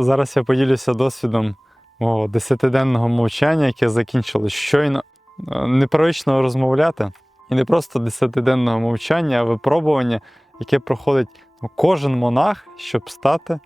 Зараз я поділюся досвідом мого десятиденного мовчання, яке закінчилось щойно. Е, Непривично розмовляти. І не просто десятиденного мовчання, а випробування, яке проходить ну, кожен монах, щоб стати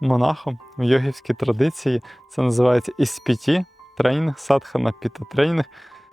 монахом в йогівській традиції. Це називається іспіті, тренінг, садхана піта тренінг.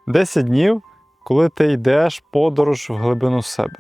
10 днів, коли ти йдеш подорож в глибину себе.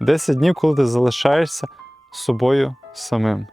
10 днів, коли ти залишаєшся собою самим.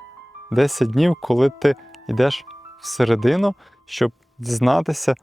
10 днів, коли ти йдеш всередину, щоб дізнатися,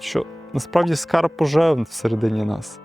що насправді скарб уже всередині нас.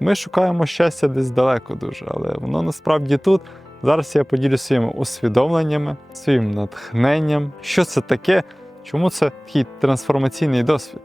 Ми шукаємо щастя десь далеко дуже, але воно насправді тут. Зараз я поділюся своїми усвідомленнями, своїм натхненням. Що це таке? Чому це такий трансформаційний досвід?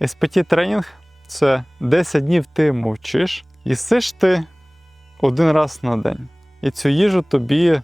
SPT тренінг це 10 днів ти мовчиш, їсиш ти один раз на день. І цю їжу тобі,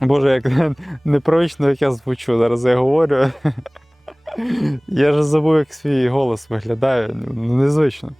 Боже, як непривично, як я звучу. Зараз я говорю. Я ж забув, як свій голос виглядає. Ну, незвично.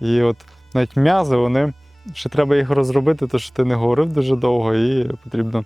І от навіть м'язи, вони ще треба їх розробити, тому що ти не говорив дуже довго, і потрібно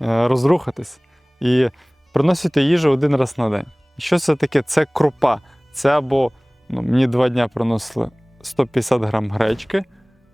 е, розрухатись. І приносити їжу один раз на день. Що це таке? Це крупа. Це або ну, мені два дня приносили 150 грам гречки,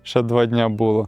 ще два дня було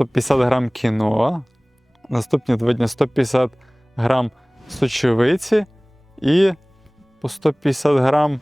150 грам кіноа, наступні два дні 150 грам сочевиці і по 150 грам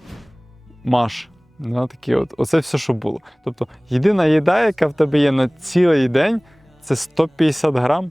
маш. Ну, такі от. Оце все, що було. Тобто єдина їда, яка в тебе є на цілий день, це 150 грам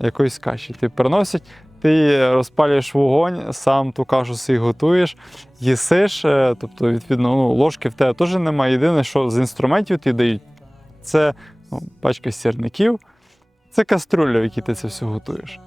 якоїсь каші. Ти приносять, ти розпалюєш вогонь, сам ту кашу собі готуєш, їсиш. е, Тобто, відповідно, ну, ложки в тебе теж немає. Єдине, що з інструментів тобі дають, це ну, пачка сірників, це каструля, в якій ти це все готуєш.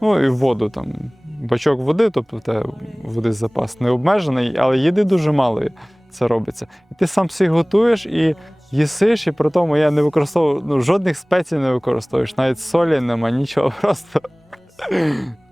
Ну і воду там, бачок води, тобто тебе води запас не обмежений, але їди дуже мало це робиться. І ти сам всіх готуєш і їсиш, і при тому я не використовую ну, жодних спецій не використовуєш, навіть солі нема, нічого, просто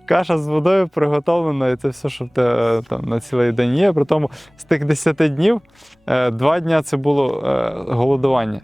каша з водою приготовлена, і це все, що в тебе там на цілий день є. При тому з тих 10 днів е, два дня це було е, голодування.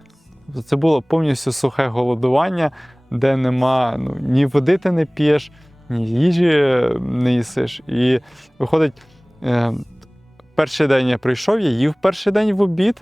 Це було повністю сухе голодування, де нема ну, ні води ти не п'єш, ні їжі е, не їсиш. І виходить, е, перший день я прийшов, я їв перший день в обід,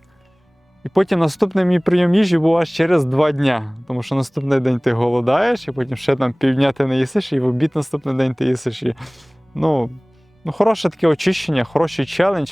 і потім наступний мій прийом їжі був аж через два дня. Тому що наступний день ти голодаєш, і потім ще там півдня ти не їсиш, і в обід наступний день ти їсиш. І, ну, ну, хороше таке очищення, хороший челендж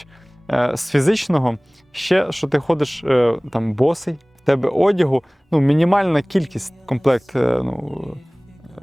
е, з фізичного. Ще що ти ходиш там босий, тебе одягу, ну, мінімальна кількість комплект е, ну,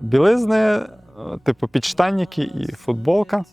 білизни, е, типу підштанники і футболка.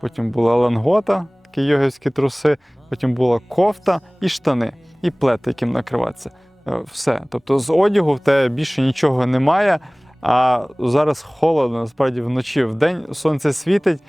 Потім була лангота, такі йогівські труси, потім була кофта і штани, і плед, яким накриватися. Е, Все. Тобто з одягу в тебе більше нічого немає. А зараз холодно, насправді вночі в день сонце світить,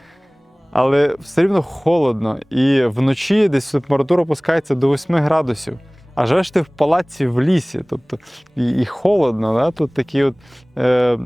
але все рівно холодно. І вночі десь температура опускається до 8 градусів. А живеш ти в палаці в лісі, тобто і, і холодно. Да? Тут такі от, е,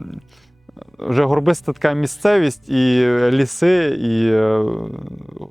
вже горбиста така місцевість, і ліси, і е,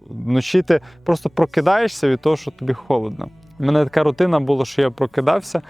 вночі ти просто прокидаєшся від того, що тобі холодно. У мене така рутина була, що я прокидався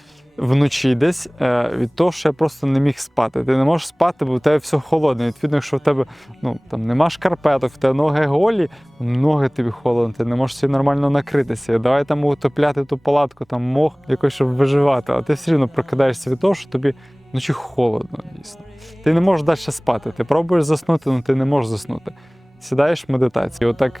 вночі десь е, від того, що я просто не міг спати. Ти не можеш спати, бо в тебе все холодне. Відповідно, якщо в тебе ну, там нема шкарпеток, в тебе ноги голі, ноги тобі холодно, ти не можеш собі нормально накритися. Давай там утопляти ту палатку, там мох якось, щоб виживати, а ти все одно прокидаєшся від того, що тобі вночі холодно, дійсно. Ти не можеш далі спати. Ти пробуєш заснути, але ти не можеш заснути. Сідаєш в медитацію. Отак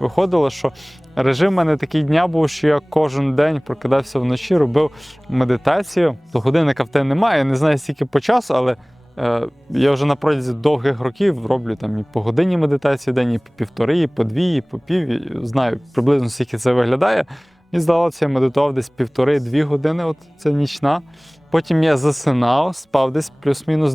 виходило, що режим в мене такий дня був, що я кожен день прокидався вночі, робив медитацію. То годинника в тебе немає, я не знаю скільки по часу, але е, я вже на протязі довгих років роблю там і по годині медитації в день, і по півтори, і по дві, і по пів. І знаю приблизно скільки це виглядає. І здалося, я медитував десь півтори-дві години, от це нічна. Потім я засинав, спав десь плюс-мінус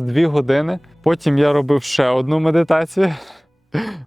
дві години. Потім я робив ще одну медитацію.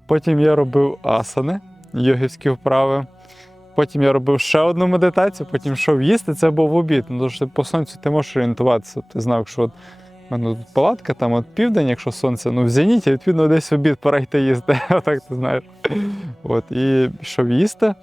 Потім я робив асани, йогівські вправи. Потім я робив ще одну медитацію, потім йшов їсти, це був обід. Ну, тому що по сонцю ти можеш орієнтуватися. Ти знав, що от в мене тут палатка, там от південь, якщо сонце, ну в зеніті, відповідно, десь в обід пора йти їсти. Отак ти знаєш. От, і пішов їсти.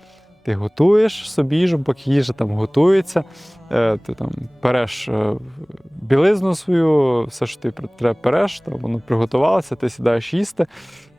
Ти готуєш собі їжу, поки їжа там готується, е, ти там переш е, білизну свою, все, що ти треба переш, там воно приготувалося, ти сідаєш їсти.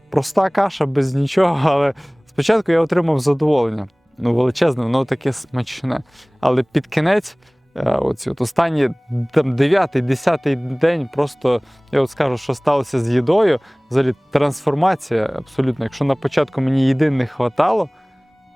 Проста каша без нічого, але спочатку я отримав задоволення. Ну, величезне, воно таке смачне. Але під кінець, е, оці от останні там 9-10 день, просто я от скажу, що сталося з їдою. Взагалі трансформація абсолютно. Якщо на початку мені їди не хватало,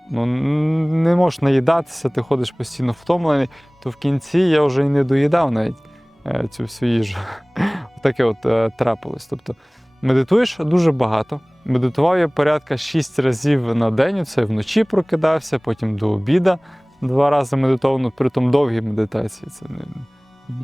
ну не можеш наїдатися, ти ходиш постійно втомлений, то в кінці я вже і не доїдав навіть е, цю всю їжу. Таке от е, трапилось. Тобто медитуєш дуже багато. Медитував я порядка 6 разів на день. Це вночі прокидався, потім до обіда два рази медитовано, притом довгі медитації. Це не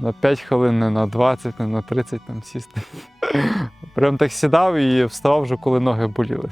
на 5 хвилин, не на 20, не на 30 там сісти. Прям так сідав і вставав вже, коли ноги боліли.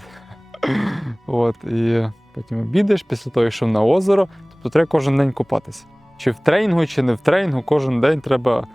От, і потім обідаєш, після того йшов на озеро, тобто треба кожен день купатися. Чи в тренінгу, чи не в тренінгу, кожен день треба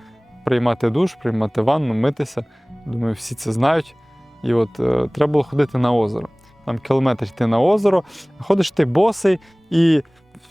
приймати душ, приймати ванну, митися. Думаю, всі це знають. І от е, треба було ходити на озеро. Там кілометр йти на озеро, ходиш ти босий, і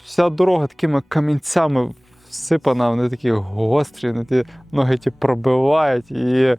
вся дорога такими камінцями всипана, вони такі гострі, вони ті ноги ті пробивають. І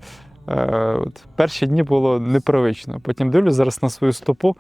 е, от, перші дні було непривично. Потім дивлюсь зараз на свою стопу.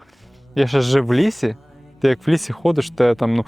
Я ще жив в лісі. Ти як в лісі ходиш, ти там, ну,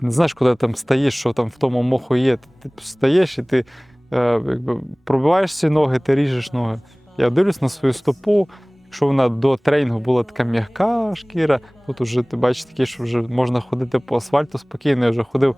не знаєш, куди там стоїш, що там в тому моху є. Ти встаєш і ти е, якби, пробиваєш ці ноги, ти ріжеш ноги. Я дивлюсь на свою стопу. Якщо вона до тренінгу була така м'яка шкіра, тут уже ти бачиш такі, що вже можна ходити по асфальту спокійно. Я вже ходив,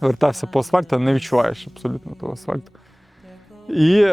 вертався по асфальту, не відчуваєш абсолютно того асфальту. І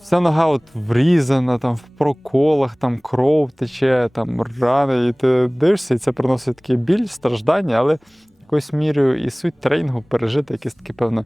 вся нога от врізана, там в проколах, там кров тече, там рани, і ти дивишся, і це приносить такий біль, страждання, але якоюсь мірою і суть тренінгу пережити якесь таке певне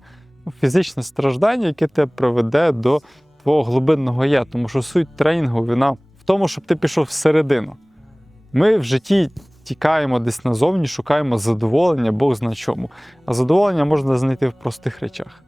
фізичне страждання, яке тебе приведе до твого глибинного я. Тому що суть тренінгу вона в тому, щоб ти пішов всередину. Ми в житті тікаємо десь назовні, шукаємо задоволення, Бог зна чому. А задоволення можна знайти в простих речах.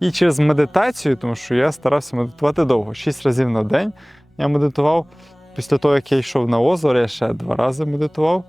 І через медитацію, тому що я старався медитувати довго, шість разів на день я медитував. Після того, як я йшов на озеро, я ще два рази медитував.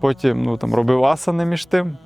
Потім ну, там, робив асани між тим.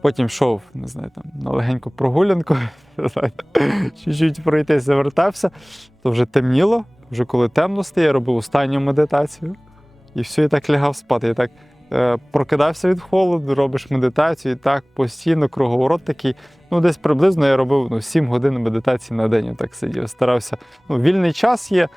Потім йшов, не знаю, там, на легеньку прогулянку, чуть-чуть пройтися, вертався, то вже темніло, вже коли темно стає, я робив останню медитацію. І все, і так лягав спати. Я так е, прокидався від холоду, робиш медитацію, і так постійно круговорот такий. Ну, десь приблизно я робив ну, 7 годин медитації на день. Так сидів. Старався. Ну, вільний час є.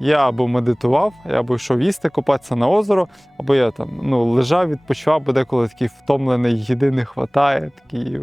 Я або медитував, я або йшов їсти, купатися на озеро, або я там ну, лежав, відпочивав, бо деколи такий втомлений, їди не вистачає, такий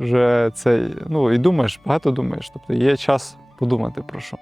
вже це. Ну і думаєш, багато думаєш. Тобто є час подумати про що.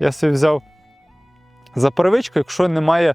Я собі взяв за первичку, якщо немає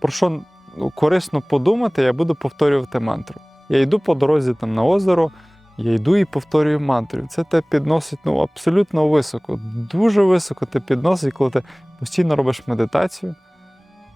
про що ну, корисно подумати, я буду повторювати мантру. Я йду по дорозі там на озеро, я йду і повторюю мантру. Це те підносить ну, абсолютно високо, дуже високо те підносить, коли ти постійно робиш медитацію,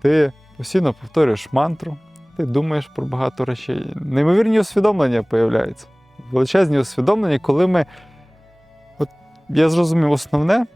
ти постійно повторюєш мантру, ти думаєш про багато речей. Неймовірні усвідомлення появляються. Величезні усвідомлення, коли ми. От я зрозумів основне,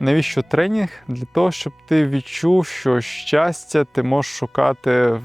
навіщо тренінг? Для того, щоб ти відчув, що щастя ти можеш шукати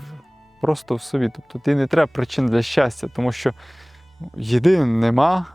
просто в собі. Тобто ти не треба причин для щастя, тому що їди нема,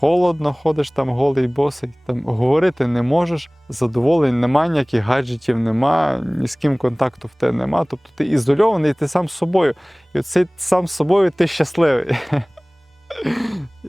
холодно ходиш там голий босий, там говорити не можеш, задоволень нема, ніяких гаджетів нема, ні з ким контакту в тебе нема. Тобто ти ізольований, ти сам з собою. І оцей сам з собою ти щасливий.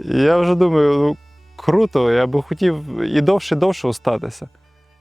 Я вже думаю, ну круто, я би хотів і довше, і довше остатися.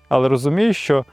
Але розумію, що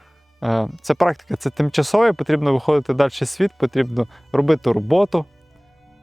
е, це практика, це тимчасове, потрібно виходити далі в світ, потрібно робити роботу,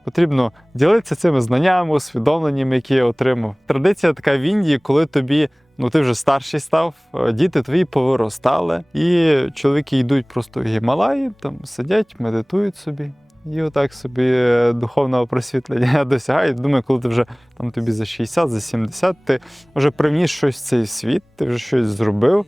потрібно ділитися цими знаннями, усвідомленнями, які я отримав. Традиція така в Індії, коли тобі, ну ти вже старший став, е, діти твої повиростали, і чоловіки йдуть просто в Гімалаї, там сидять, медитують собі. І отак собі е, духовного просвітлення досягають. Думаю, коли ти вже там тобі за 60, за 70, ти вже привніс щось в цей світ, ти вже щось зробив.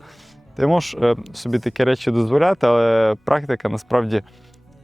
Ти можеш е, собі такі речі дозволяти, але практика насправді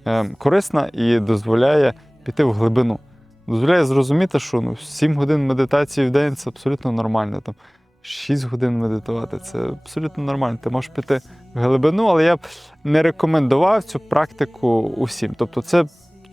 е, корисна і дозволяє піти в глибину. Дозволяє зрозуміти, що ну, 7 годин медитації в день це абсолютно нормально. Там, 6 годин медитувати це абсолютно нормально. Ти можеш піти в глибину, але я б не рекомендував цю практику усім. Тобто, це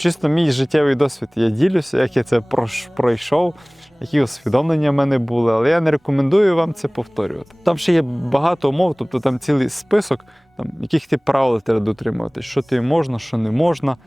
чисто мій життєвий досвід. Я ділюся, як я це пройшов, які усвідомлення в мене були, але я не рекомендую вам це повторювати. Там ще є багато умов, тобто там цілий список, там, яких ти правил треба дотримуватись, що ти можна, що не можна.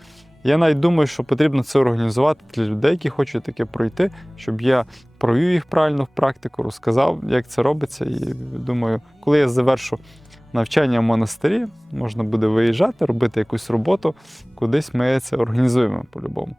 Я навіть думаю, що потрібно це організувати для людей, які хочуть таке пройти, щоб я провів їх правильно в практику, розказав, як це робиться. І думаю, коли я завершу навчання в монастирі, можна буде виїжджати, робити якусь роботу, кудись ми це організуємо по-любому.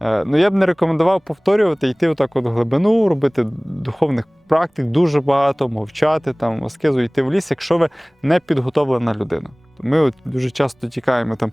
Е, Ну, я б не рекомендував повторювати, йти отак от глибину, робити духовних практик дуже багато, мовчати, там, аскезу, йти в ліс, якщо ви не підготовлена людина. Ми от дуже часто тікаємо там,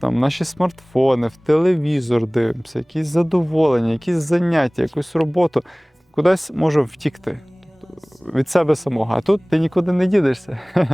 там, наші смартфони, в телевізор дивимося, якісь задоволення, якісь заняття, якусь роботу. Кудись можемо втікти тобто, від себе самого. А тут ти нікуди не дідешся.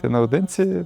Ти наодинці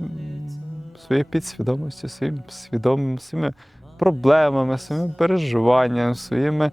своєю підсвідомістю, своїм свідомим, своїми проблемами, своїми переживаннями, своїми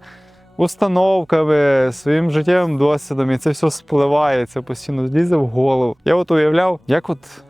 установками, своїм життєвим досвідом, і це все спливає, це постійно злізе в голову. Я от уявляв, як от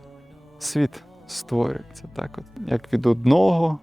світ створюється, так от, як від одного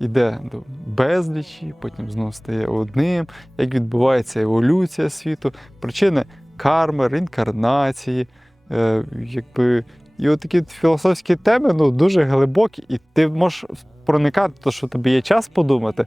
йде до безлічі, потім знову стає одним, як відбувається еволюція світу, причини карми, реінкарнації, е, якби. І от такі філософські теми ну, дуже глибокі, і ти можеш проникати, то що тебе є час подумати,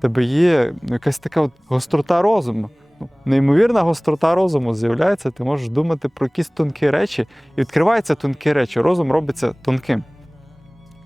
тебе є якась така от гострота розуму. Ну, Неймовірна гострота розуму з'являється, ти можеш думати про якісь тонкі речі, і відкриваються тонкі речі, розум робиться тонким.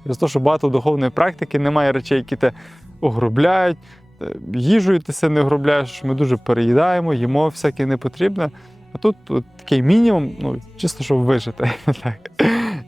Через те, що багато духовної практики немає речей, які те огрубляють, е, їжею ти це не огрубляєш, ми дуже переїдаємо, їмо всяке непотрібне. А тут от, такий мінімум, ну, чисто, щоб вижити. так.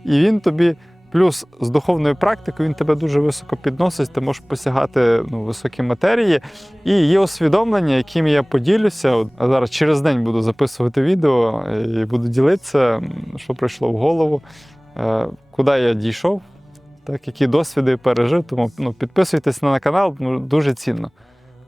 І він тобі, плюс з духовною практикою, він тебе дуже високо підносить, ти можеш посягати ну, високі матерії. І є усвідомлення, яким я поділюся. От, а зараз через день буду записувати відео і буду ділитися, що прийшло в голову, е, куди я дійшов, так, які досвіди пережив. Тому ну, підписуйтесь на канал, ну, дуже цінно.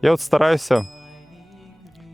Я от стараюся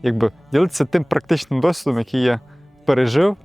якби, ділитися тим практичним досвідом, який я пережив,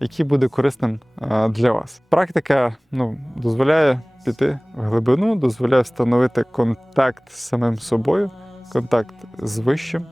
який буде корисним для вас. Практика ну, дозволяє піти в глибину, дозволяє встановити контакт з самим собою, контакт з вищим,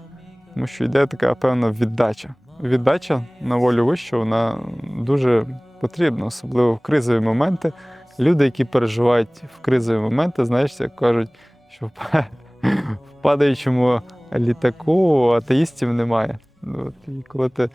тому що йде така певна віддача. Віддача на волю вищого вона дуже потрібна, особливо в кризові моменти. Люди, які переживають в кризові моменти, знаєш, як кажуть, що в падаючому літаку атеїстів немає. От, і коли ти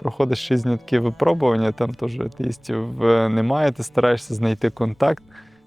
проходиш різні такі випробування, там теж атеїстів е, немає, ти стараєшся знайти контакт.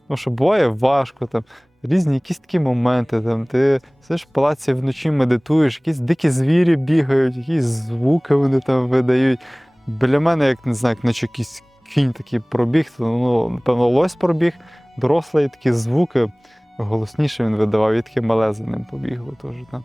Тому що буває важко, там різні якісь такі моменти. Там, ти сидиш в палаці вночі медитуєш, якісь дикі звірі бігають, якісь звуки вони там видають. Біля мене, як не знаю, наче якийсь кінь такий пробіг, то, ну, напевно, лось пробіг, дорослий, такі звуки. Голосніше він видавав, і таке мале за ним побігло теж там.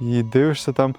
І дивишся там,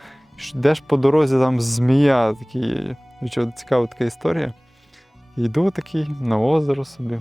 йдеш по дорозі, там змія, такий, цікава така історія. Йду такий на озеро собі,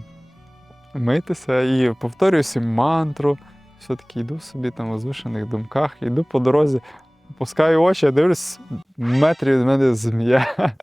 митися і повторюю собі мантру. Все-таки йду собі там у возвишених думках, йду по дорозі, опускаю очі, я дивлюсь, метрі від мене змія.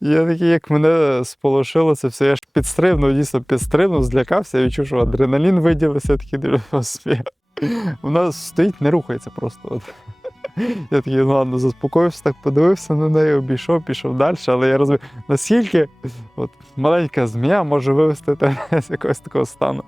Я такий, як мене сполошило це все, я ж підстрибнув, дійсно підстрибнув, злякався, я відчув, що адреналін виділився, такий дивлюся, смія. Вона стоїть, не рухається просто. От. Я такий, ну ладно, заспокоївся, так подивився на неї, обійшов, пішов далі, але я розумію, наскільки от, маленька змія може вивести тебе з якогось такого стану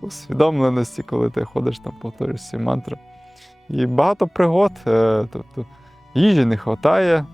усвідомленості, коли ти ходиш там, повторюєш ці мантри. І багато пригод, е, тобто їжі не вистачає,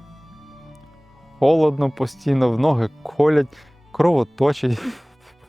холодно постійно, в ноги колять, кровоточить,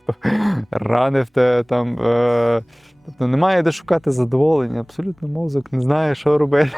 рани в тебе там. Е, тобто немає де шукати задоволення, абсолютно мозок не знає, що робити.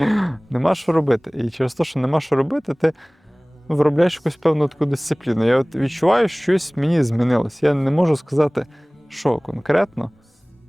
нема що робити. І через те, що нема що робити, ти виробляєш якусь певну таку дисципліну. Я от відчуваю, що щось мені змінилось. Я не можу сказати, що конкретно.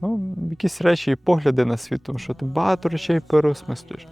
Ну, якісь речі і погляди на світ, тому що ти багато речей переосмислюєш.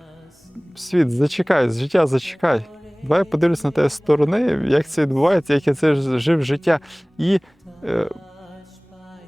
Світ, зачекай, життя зачекай. Давай подивлюсь на те сторони, як це відбувається, як я це жив життя. І е,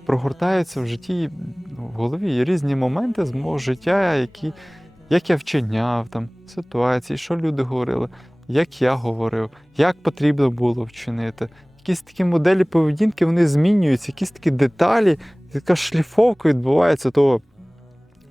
прогортаються в житті, ну, в голові є різні моменти з мого життя, які, як я вчиняв, там, ситуації, що люди говорили, як я говорив, як потрібно було вчинити. Якісь такі моделі поведінки вони змінюються, якісь такі деталі така шліфовка відбувається того.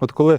От коли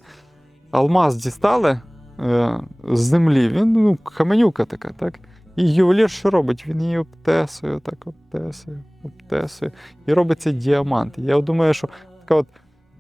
алмаз дістали е, з землі, він ну, каменюка така, так? І ювелір що робить? Він її обтесує, так обтесує, обтесує. І робиться діамант. Я думаю, що така от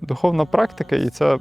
духовна практика, і ця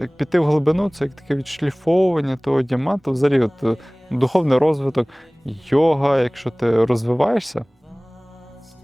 як піти в глибину, це як таке відшліфовування того діаманту. Взагалі, от, е, духовний розвиток, йога, якщо ти розвиваєшся.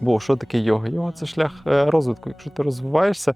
Бо що таке йога? Йога це шлях е, розвитку. Якщо ти розвиваєшся,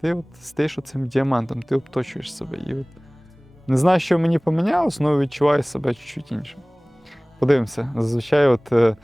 ти от стаєш цим діамантом, ти обточуєш себе. І от не знаю, що мені помінялось, але відчуваю себе чуть-чуть іншим. Подивимося. Зазвичай, от е,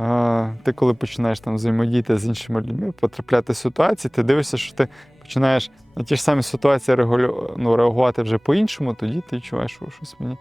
е, ти коли починаєш там взаємодіяти з іншими людьми, потрапляти в ситуації, ти дивишся, що ти починаєш на ті ж самі ситуації регулю... ну, реагувати вже по-іншому, тоді ти відчуваєш, що щось мені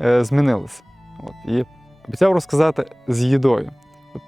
е, змінилося. От. І обіцяв розказати з їдою. От,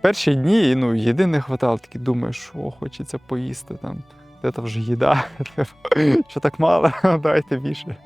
перші дні ну, їди не хватало, такі думаєш, що хочеться поїсти там. Де там вже їда? Що так мало? Дайте більше.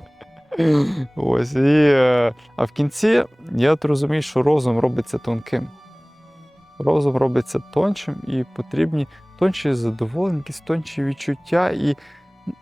Ось, і, е, а в кінці я розумію, що розум робиться тонким. Розум робиться тоншим і потрібні тонші задоволення, якісь тонші відчуття, і,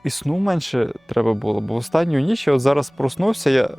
і сну менше треба було. Бо в останню ніч я от зараз проснувся, я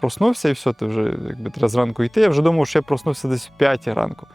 проснувся і все, ти вже якби треба зранку йти. Я вже думав, що я проснувся десь в 5 ранку.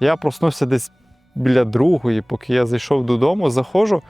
Я проснувся десь біля другої, поки я зайшов додому, заходжу.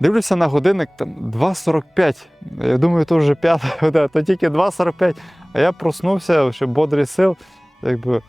Дивлюся на годинник там 2.45. Я думаю, то вже п'ята година, то тільки 2.45. А я проснувся, ще бодрий сил. Якби,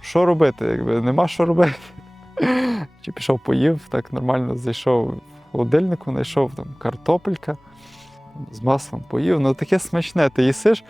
що робити? Якби, нема що робити. Чи пішов поїв, так нормально зайшов в холодильнику, знайшов там картопелька з маслом поїв. Ну таке смачне, ти їсиш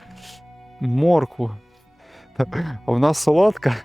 моркву. А в нас солодка.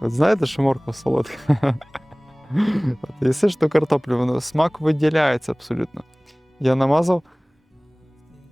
От знаєте, що морква солодка? От їсиш ту картоплю, воно смак виділяється абсолютно. Я намазав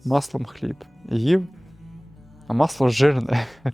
маслом хліб. Їв, а масло жирне. Я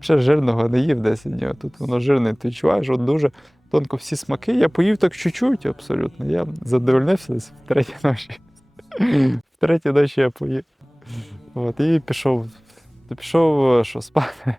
взагалі жирного не їв 10 днів, тут воно жирне. Ти відчуваєш от дуже тонко всі смаки. Я поїв так чуть-чуть абсолютно. Я задовольнився десь в третій ночі. В третій ночі я поїв. От, і пішов. Пішов е, що спати.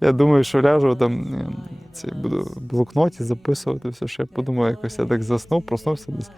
Я думаю, що ляжу там е, буду в блокноті записувати все, що я подумав, якось я так заснув, проснувся десь.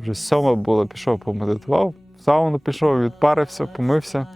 Вже сьома було, пішов, помедитував, в сауну пішов, відпарився, помився.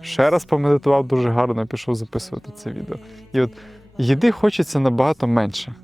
Ще раз помедитував дуже гарно, пішов записувати це відео. І от їди хочеться набагато менше.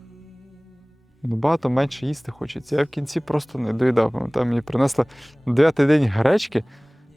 Набагато менше їсти хочеться. Я в кінці просто не доїдав. Пам'ятаю, мені принесли на дев'ятий день гречки.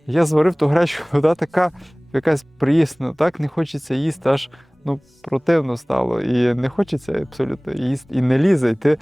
Я зварив ту гречку, вода така якась прісна, так не хочеться їсти, аж ну, противно стало. І не хочеться абсолютно їсти, і не лізе. І ти,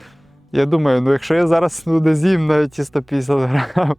я думаю, ну якщо я зараз ну, не з'їм навіть ті 150 грам,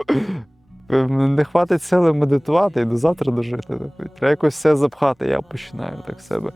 не хватить сили медитувати і до завтра дожити. Треба якось все запхати. Я починаю так себе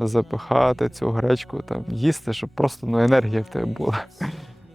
запихати цю гречку, там, їсти, щоб просто ну, енергія в тебе була.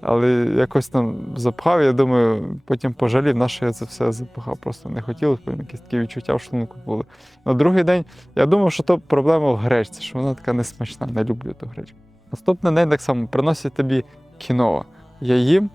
Але якось там запхав, я думаю, потім пожалів, на що я це все запихав. Просто не хотілося, потім якісь такі відчуття в шлунку були. На другий день я думав, що то проблема в гречці, що вона така несмачна, не люблю ту гречку. Наступний день так само приносять тобі кіноа. Я їм,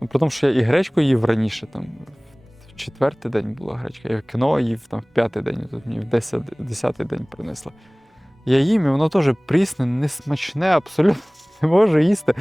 ну, при тому, що я і гречку їв раніше, там, в четвертий день була гречка, я кіноа їв там, в п'ятий день, тут мені в десят- десятий день принесли. Я їм, і воно теж прісне, несмачне, абсолютно не можу їсти.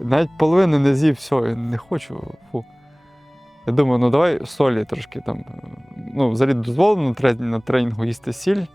Навіть половину не з'їв, все, не хочу. Фу. Я думаю, ну давай солі трошки там. Ну, взагалі дозволено на тренінгу їсти сіль, е,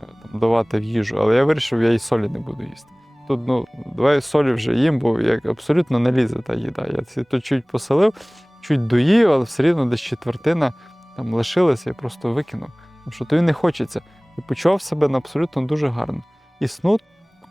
там, давати в їжу, але я вирішив, я і солі не буду їсти. Тут, ну, давай солі вже їм, бо як абсолютно не лізе та їда. Я це тут чуть посолив, чуть доїв, але все рівно десь четвертина там лишилася, я просто викинув. Тому що тобі не хочеться. І почував себе абсолютно дуже гарно. І сну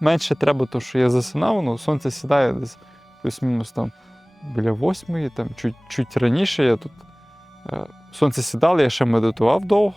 менше треба, тому що я засинав, ну, сонце сідає десь плюс-мінус там біля восьмої, там чуть, чуть раніше я тут е, сонце сідало, я ще медитував довго.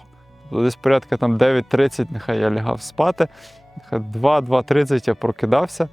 Тобто Десь порядка там 9.30, нехай я лягав спати, нехай 2-2.30 я прокидався,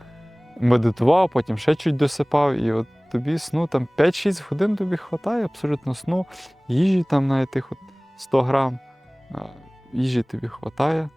медитував, потім ще чуть досипав, і от тобі сну там 5-6 годин тобі вистачає абсолютно сну, їжі там навіть тих от 100 грам, е, їжі тобі вистачає.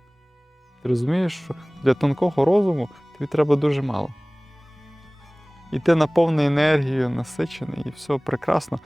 Ти розумієш, що для тонкого розуму тобі треба дуже мало. І ти наповнений енергією, насичений, і все прекрасно.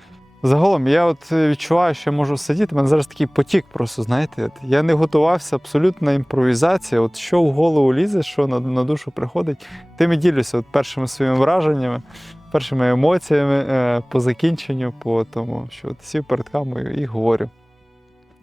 Загалом, я от е, відчуваю, що я можу сидіти. У мене зараз такий потік, просто знаєте. Я не готувався абсолютно імпровізація. От що в голову лізе, що на, на душу приходить, тим і ділюся от першими своїми враженнями, першими емоціями е, по закінченню, по тому, що от сів перед камерою і говорю.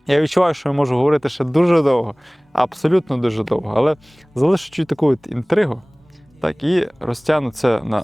Я відчуваю, що я можу говорити ще дуже довго, абсолютно дуже довго, але залишу таку от інтригу, так, і розтягну це на,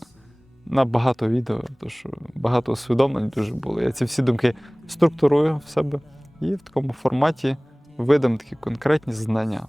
на багато відео, тому що багато усвідомлень дуже було. Я ці всі думки структурую в себе і в такому форматі видам такі конкретні знання.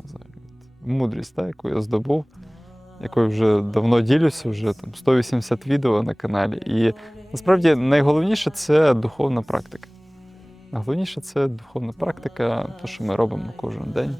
Мудрість, та, яку я здобув, якою вже давно ділюся, вже там 180 відео на каналі. І насправді найголовніше це духовна практика. Найголовніше це духовна практика, те, що ми робимо кожен день.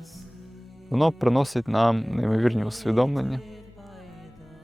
Воно приносить нам неймовірні усвідомлення.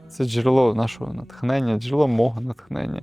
Це джерело нашого натхнення, джерело мого натхнення.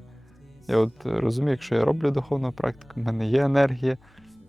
Я от е, розумію, якщо я роблю духовну практику, в мене є енергія,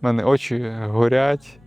в мене очі горять.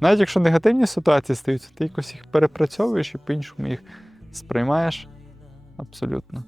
Навіть якщо негативні ситуації стаються, ти якось їх перепрацьовуєш і по-іншому їх сприймаєш. Абсолютно.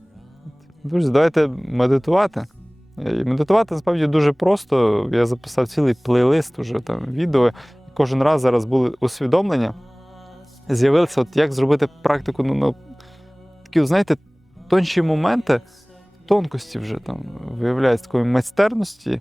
Друзі, давайте медитувати. І медитувати насправді дуже просто. Я записав цілий плейлист уже там відео. Кожен раз зараз були усвідомлення. З'явилося, от як зробити практику ну, ну, такі, знаєте, тонші моменти, тонкості вже там виявляється такої майстерності.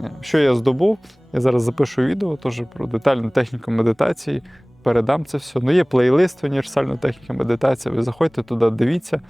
Е, Що я здобув? Я зараз запишу відео теж про детальну техніку медитації, передам це все. Ну, є плейлист універсальна техніка медитації. Ви заходьте туди, дивіться.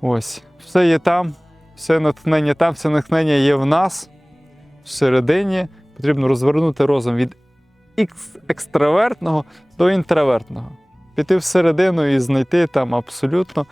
Ось, все є там, все натхнення там, все натхнення є в нас всередині. Потрібно розвернути розум від екстравертного до інтровертного. Піти всередину і знайти там абсолютно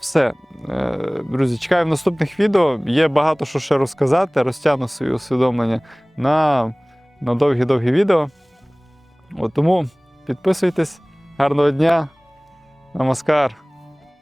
все. Е, Друзі, чекаю в наступних відео. Є багато що ще розказати. Розтягну свої усвідомлення на, на довгі-довгі відео. От тому підписуйтесь. Гарного дня. Намаскар.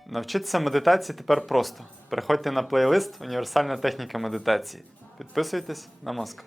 Навчитися медитації тепер просто. Переходьте на плейлист Універсальна техніка медитації. Підписуйтесь, намаскар.